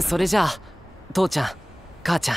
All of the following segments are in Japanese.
それじゃあ父ちゃん母ちゃん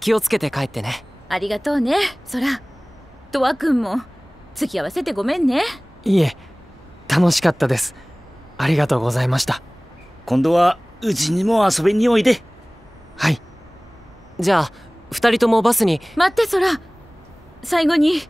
気をつけて帰ってね。ありがとうね空とわくんも。付き合わせてごめんね。いえ楽しかったです。ありがとうございました。今度はうちにも遊びにおいで。はい。じゃあ二人ともバスに。待って空最後に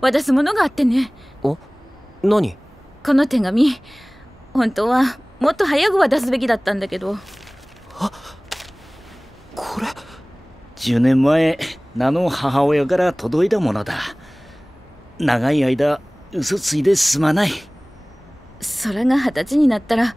渡すものがあってね。お？何？この手紙。本当はもっと早く渡すべきだったんだけどこれ。10年前名の母親から届いたものだ。長い間嘘ついですまない。空が二十歳になったら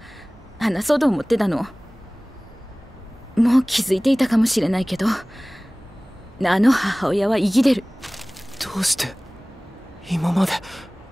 話そうと思ってたの。もう気づいていたかもしれないけどあの母親は生きてる。どうして今まで。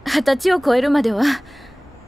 二十歳を超えるまでは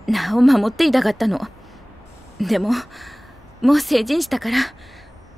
名を守っていたかったの。でももう成人したから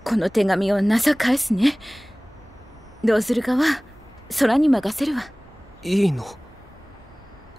この手紙をなさ返すね。どうするかは空に任せるわ。いいの。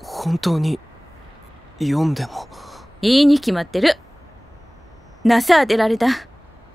本当に読んでも。いいに決まってる。なさ当てられた。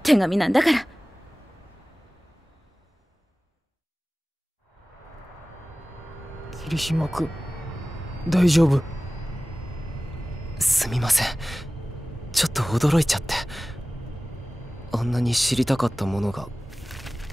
手紙なんだから。霧島君大丈夫。すみません。ちょっと驚いちゃってあんなに知りたかったものが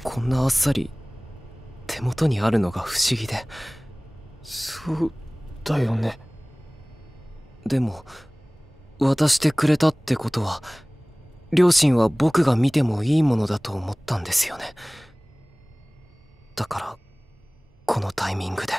こんなあっさり手元にあるのが不思議で。そうだよね。でも渡してくれたってことは両親は僕が見てもいいものだと思ったんですよね。だからこのタイミングで。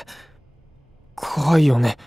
怖いよね。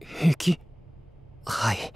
平気？はい。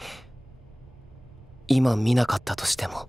今見なかったとしても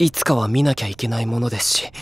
いつかは見なきゃいけないものですし。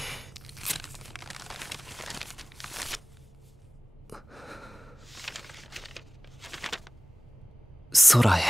空へ。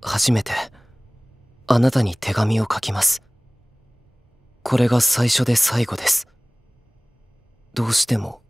初めてあなたに手紙を書きます。これが最初で最後です。どうしても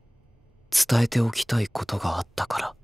伝えておきたいことがあったから。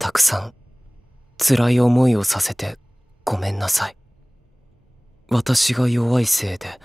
たくさん辛い思いをさせてごめんなさい。私が弱いせいで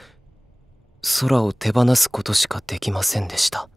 空を手放すことしかできませんでした。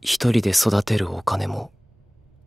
一人で育てるお金も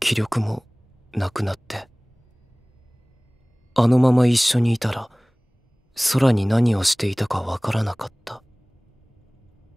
気力もなくなって。あのまま一緒にいたら空に何をしていたかわからなかった。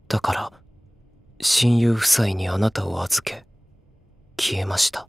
だから親友夫妻にあなたを預け消えました。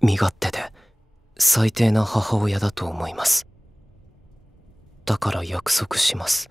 身勝手で。最低な母親だと思います。だから約束します。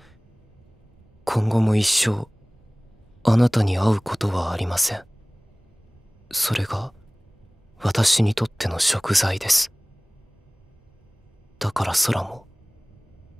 今後も一生あなたに会うことはありません。それが私にとっての食材です。だから空も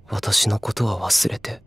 私のことは忘れて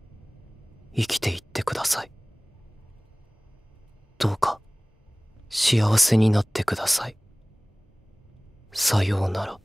生きていってください。どうか幸せになってください。さようなら。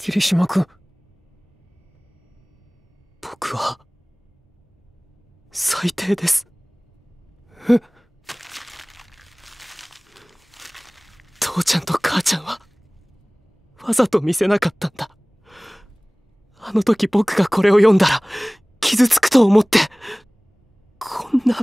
霧島君。僕は最低です。え？父ちゃんと母ちゃんはわざと見せなかったんだ。あの時僕がこれを読んだら傷つくと思ってこんな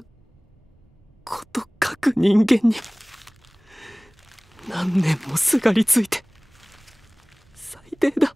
こと書く人間に何年もすがりついて最低だ。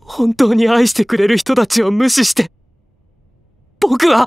本当に愛してくれる人たちを無視して。僕は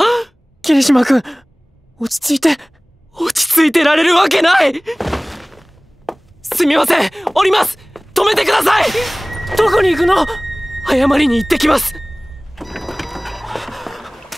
霧島君落ち着いて落ち着いてられるわけない。すみません降ります。止めてください。どこに行くの？謝りに行ってきます。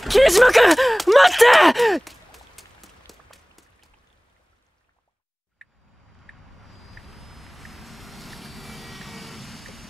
霧島君待って。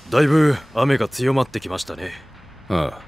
だいぶ雨が強まってきましたね。ああ。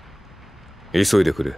急いでくれ。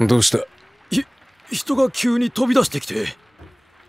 どうした？ひ人が急に飛び出してきて。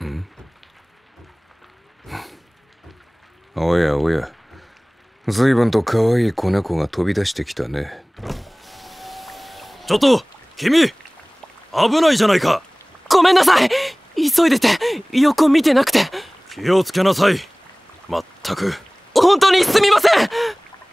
ん？おやおや。随分と可愛い子猫が飛び出してきたね。ちょっと君。危ないじゃないか。ごめんなさい急いでて横見てなくて。気をつけなさい。まったく。本当にすみません。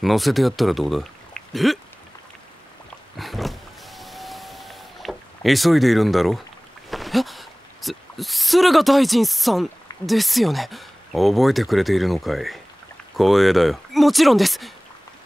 乗せてやったらどうだ？え？急いでいるんだろ？駿河大臣さんですよね？覚えてくれているのかい？光栄だよ。もちろんです。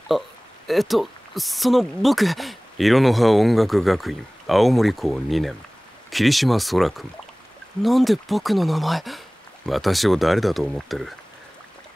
あえっとその僕。色の葉音楽学院青森校2年霧島空君なんで僕の名前？私を誰だと思ってる？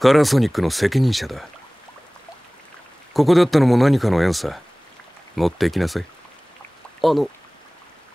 カラーソニックの責任者だ。ここだったのも何かの縁さ乗っていきなさい。あの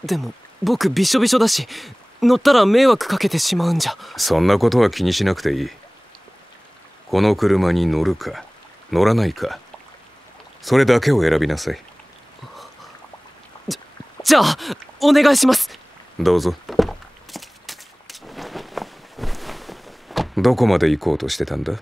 でも僕びしょびしょだし乗ったら迷惑かけてしまうんじゃ。そんなことは気にしなくていい。この車に乗るか乗らないかそれだけを選びなさい。じゃあお願いします。どうぞどこまで行こうとしてたんだ？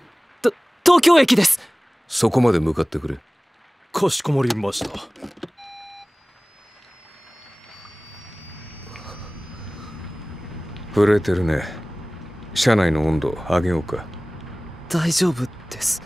と東京駅です。そこまで向かってくれ。かしこまりました。震えてるね。車内の温度上げようか。大丈夫です。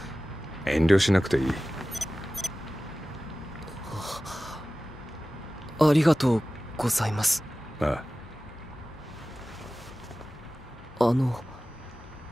遠慮しなくていい。ありがとうございます。あ。あの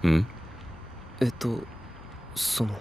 うん。えっとその。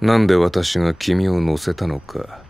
なんで私が君を乗せたのか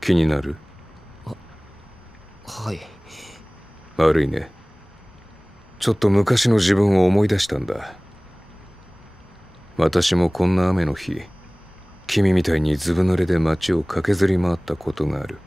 気になる？はい。悪いね。ちょっと昔の自分を思い出したんだ。私もこんな雨の日君みたいにずぶ濡れで街を駆けずり回ったことがある。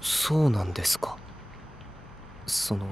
そうなんですか。その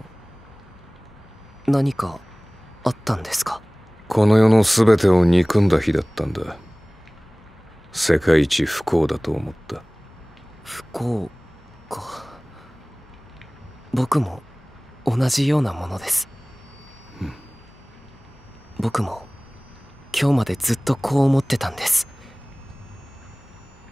何かあったんですか？この世の全てを憎んだ日だったんだ。世界一不幸だと思った。不幸か。僕も同じようなものです、うん。僕も今日までずっとこう思ってたんです。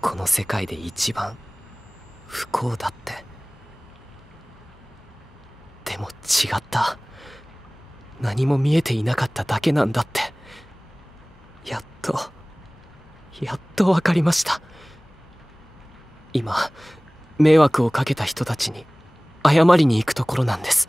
この世界で一番不幸だって。でも違った何も見えていなかっただけなんだって。やっとやっと分かりました。今迷惑をかけた人たちに謝りに行くところなんです。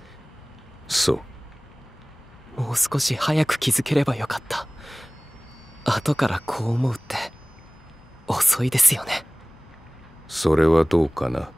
そう。もう少し早く気づければよかった。後からこう思うって遅いですよね。それはどうかな。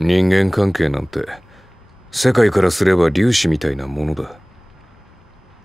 人間関係なんて世界からすれば粒子みたいなものだ。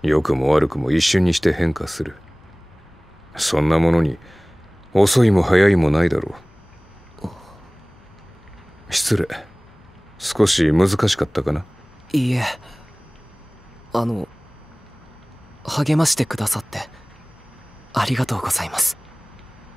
良くも悪くも一瞬にして変化する。そんなものに遅いも早いもないだろう。失礼。少し難しかったかな？いいえ。あの励ましてくださってありがとうございます。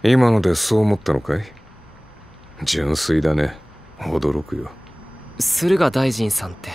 今のでそう思ったのかい？純粋だね。驚くよ駿河大臣さんって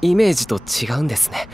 イメージと違うんですね。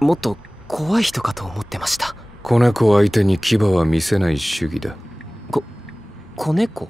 もっと怖い人かと思ってました。子猫相手に牙は見せない主義だ。子猫？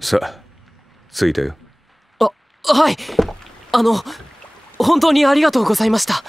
さあ着いたよ。あはい。あの本当にありがとうございました。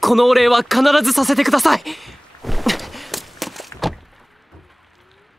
このお礼は必ずさせてください。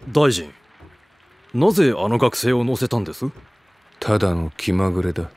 大臣なぜあの学生を乗せたんです？ただの気まぐれだ。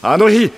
あの日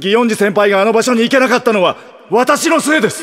祇園寺先輩があの場所に行けなかったのは私のせいです。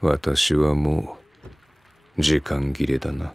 私はもう時間切れだな。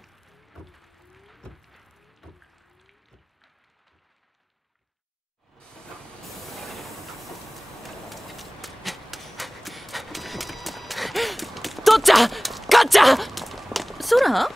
とっちゃんかっちゃん。空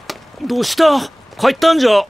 どうした？帰ったんじゃ。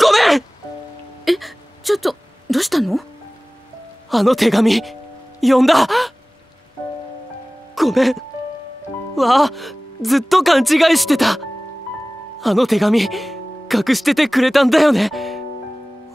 ごめん！ちょっとどうしたの？あの手紙読んだ。ごめん。わあずっと勘違いしてた。あの手紙隠しててくれたんだよね。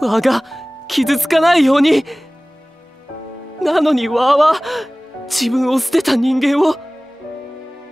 わあが傷つかないように。なのにわあは自分を捨てた人間を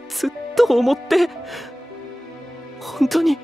ずっと思って本当に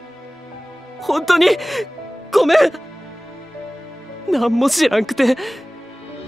本当にごめん。何も知らんくて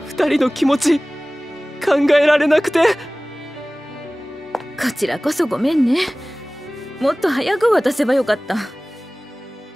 二人の気持ち考えられなくて。こちらこそごめんね。もっと早く渡せばよかった。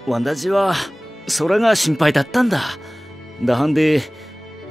わんだじは空が心配だったんだ。だはんで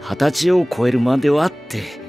二十歳を超えるまではって。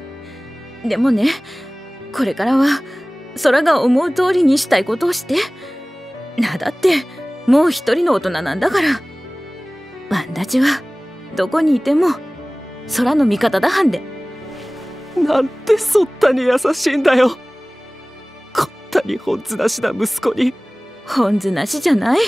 でもねこれからは空が思う通りにしたいことをしてなだってもう一人の大人なんだから。ワンダチはどこにいても空の味方だはんで。なんてそったに優しいんだよ。こったに本ずなしな息子に。本ずなしじゃない。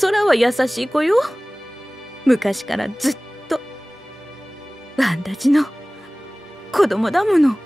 空は優しい子よ。昔からずっと。ワンダチの子供だもの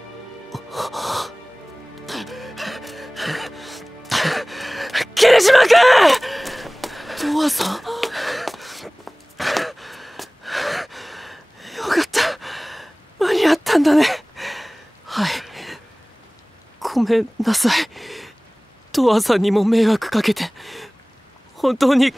島君。トアさん。よかった。間に合ったんだね。はい。ごめんなさい。トアさんにも迷惑かけて。本当に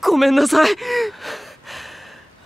ごめんなさい。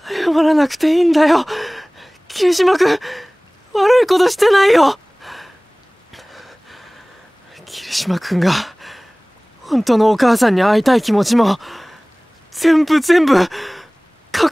謝らなくていいんだよ。桐島君。悪いことしてないよ。桐島君が。本当のお母さんに会いたい気持ちも全部全部隠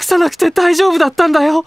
さなくて大丈夫だったんだよ。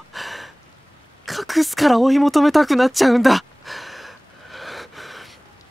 隠すから追い求めたくなっちゃうんだ。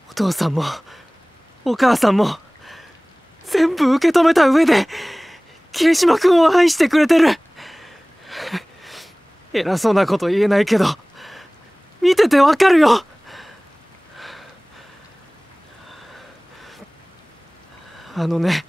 お父さんもお母さんも全部受け止めた上で桐島君を愛してくれてる。偉そうなこと言えないけど見ててわかるよ。あのね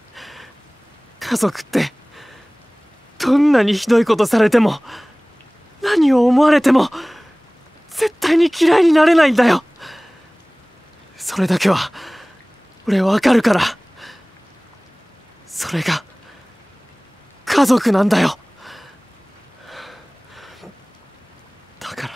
家族ってどんなにひどいことされても何を思われても絶対に嫌いになれないんだよ。それだけは俺わかるから。それが家族なんだよ。だから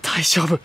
大丈夫。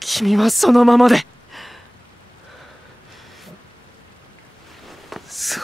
君はそのままで。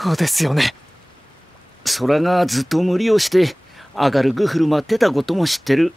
そうですよね。空がずっと無理をして明るく振る舞ってたことも知ってる。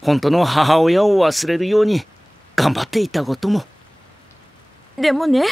本当の母親を忘れるように頑張っていたことも。でもね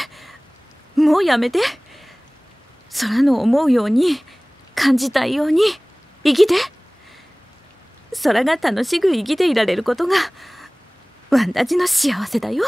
もうやめて。空の思うように感じたいように生きて。空が楽しく生きていられることがワンダジの幸せだよ。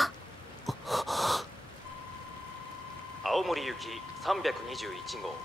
青森行き321号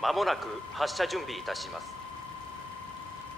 まもなく発車準備いたします。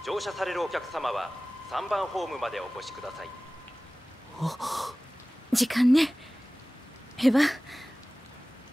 乗車されるお客様は3番ホームまでお越しください。時間ね。へば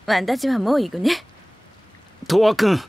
ワンダジはもう行くね。とわくん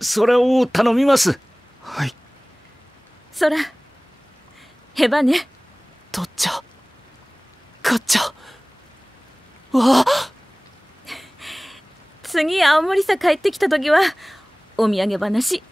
それを頼みます。はい。空へばね。とっちゃかっちゃ。わあ次青森さ帰ってきた時はお土産話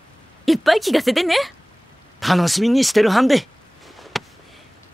いっぱい聞かせてね。楽しみにしてるはんで。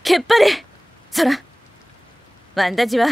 けっぱれ。空ワンダジは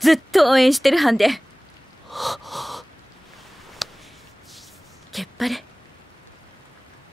ずっと応援してるはんで。けっぱれ。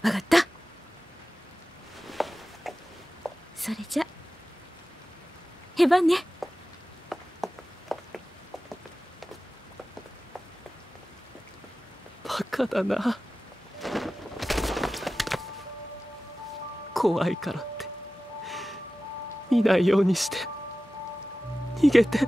わかった。それじゃへばねバカだな。怖いからって。見ないようにして。逃げて。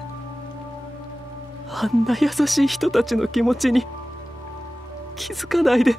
あんな優しい人たちの気持ちに。気づかないで。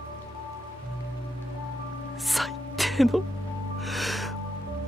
最低の。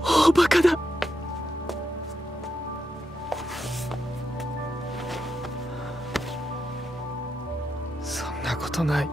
大バカだ。そんなことない。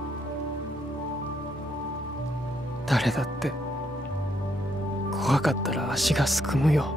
かったら足がすくむよ。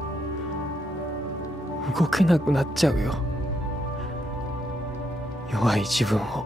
動けなくなっちゃうよ。弱い自分を。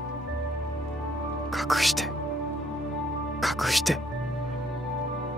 隠して。隠して。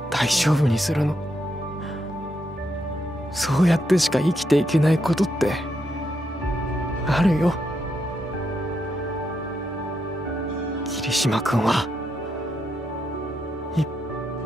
大丈夫にするの。そうやってしか生きていけないことって。あるよ。霧島君は。いっ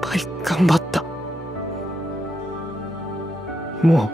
ぱい頑張った。も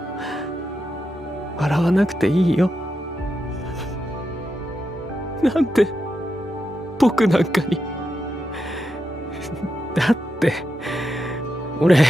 う笑わなくていいよ。なんて僕なんかに。だって俺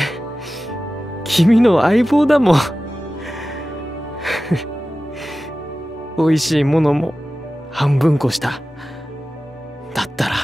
君の相棒だもん。美味しいものも半分こした。だったら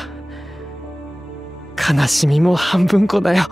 悲しみも半分こだよ。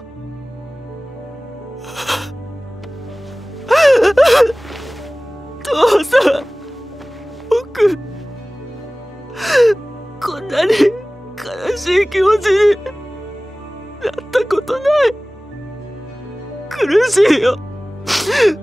苦しいよ。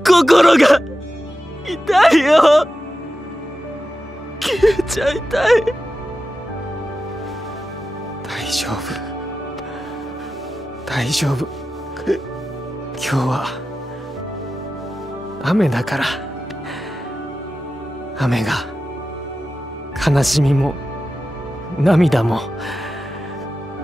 心が痛いよ。消えちゃいたい。大丈夫。大丈夫。今日は雨だから。雨が悲しみも涙も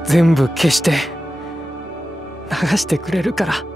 全部消して流してくれるから。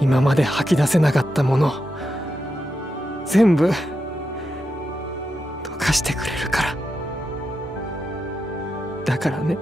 今まで吐き出せなかったもの全部溶かしてくれるから。だからね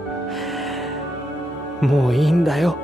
もういいんだよ。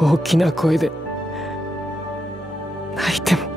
大きな声で泣いても。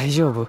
大丈夫？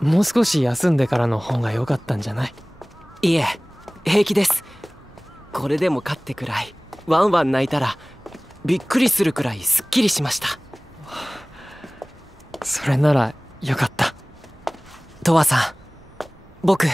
もう少し休んでからの方が良かったんじゃない？いえ平気です。これでも勝ってくらいワンワン泣いたらびっくりするくらいすっきりしました。それならよかった。とわさん僕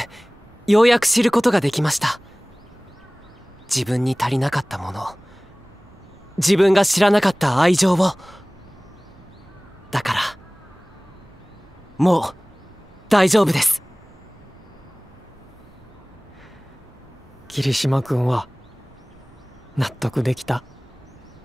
ようやく知ることができました。自分に足りなかったもの自分が知らなかった愛情を。だからもう大丈夫です。霧島君は納得できた？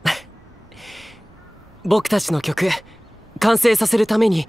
僕たちの曲完成させるために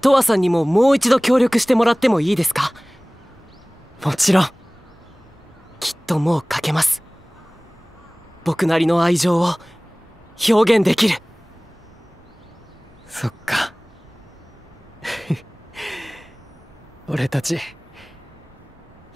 とわさんにももう一度協力してもらってもいいですか？もちろん。きっともう書けます。僕なりの愛情を表現できる。そっか 俺たち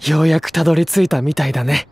ようやくたどり着いたみたいだね。